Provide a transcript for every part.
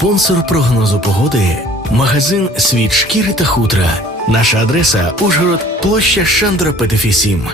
Спонсор прогнозу погоди магазин Світ шкіри та хутра. Наша адреса Ужгород, площа Шандра Петефі 7.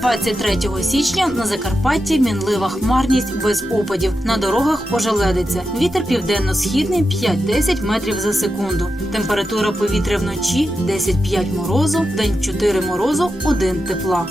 23 січня на Закарпатті мінлива хмарність без опадів. На дорогах ожеледиться. Вітер південно-східний 5-10 метрів за секунду. Температура повітря вночі 10-5 морозу, день 4 морозу, 1 тепла.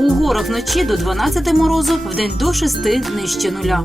У горах вночі до 12 морозу, вдень до 6 нижче нуля.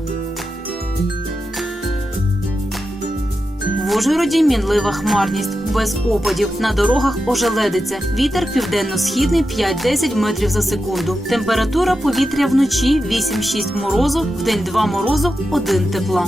В Ужгороді мінлива хмарність без опадів. На дорогах ожеледиться. Вітер південно-східний 5-10 метрів за секунду. Температура повітря вночі 8-6 морозу, вдень 2 морозу, 1 тепла.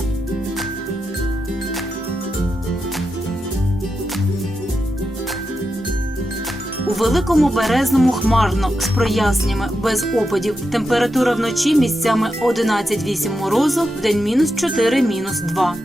У великому березному хмарно з проясненнями без опадів. Температура вночі місцями 11-8 морозу, вдень мінус 4, мінус 2.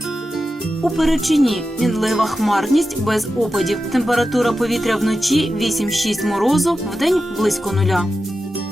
У Перечині мінлива хмарність без опадів. Температура повітря вночі 8-6 морозу, вдень близько нуля.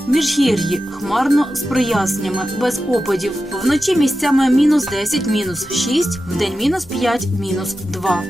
Міжгір'ї хмарно з проясненнями без опадів. Вночі місцями мінус 10, мінус 6, вдень мінус 5, мінус 2.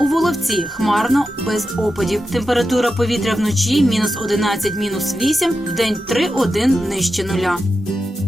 У Воловці хмарно без опадів. Температура повітря вночі мінус 11, мінус 8, вдень 3-1 нижче нуля.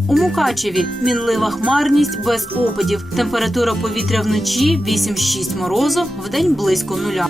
У Мукачеві мінлива хмарність без опадів. Температура повітря вночі 8-6 морозу, вдень близько нуля.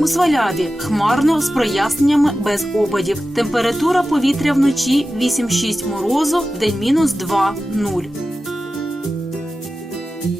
У Сваляві хмарно з проясненнями без опадів. Температура повітря вночі 8-6 морозу, вдень мінус 2 0.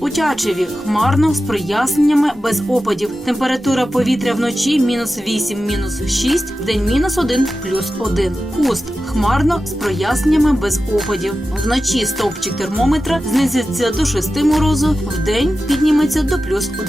У Тячеві хмарно з проясненнями без опадів. Температура повітря вночі мінус 8, мінус 6, вдень мінус 1, плюс 1. Хуст хмарно з проясненнями без опадів. Вночі стовпчик термометра знизиться до 6 морозу, вдень підніметься до плюс 1.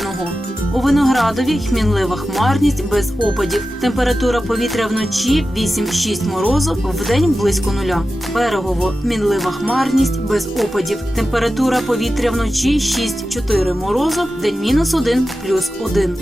У Виноградові хмінлива хмарність без опадів. Температура повітря вночі 8-6 морозу, вдень близько нуля. Берегово мінлива хмарність без опадів. Температура повітря вночі 6-4 морозу, вдень мінус 1, плюс 1.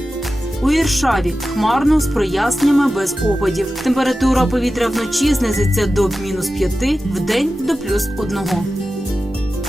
У Іршаві хмарно з проясненнями без опадів. Температура повітря вночі знизиться до мінус 5, вдень до плюс 1.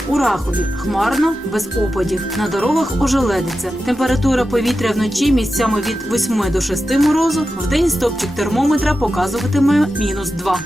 У Рахові хмарно без опадів. На дорогах ожеледиться. Температура повітря вночі місцями від 8 до 6 морозу. Вдень стопчик термометра показуватиме мінус 2.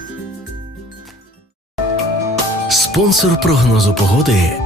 Спонсор прогнозу погоди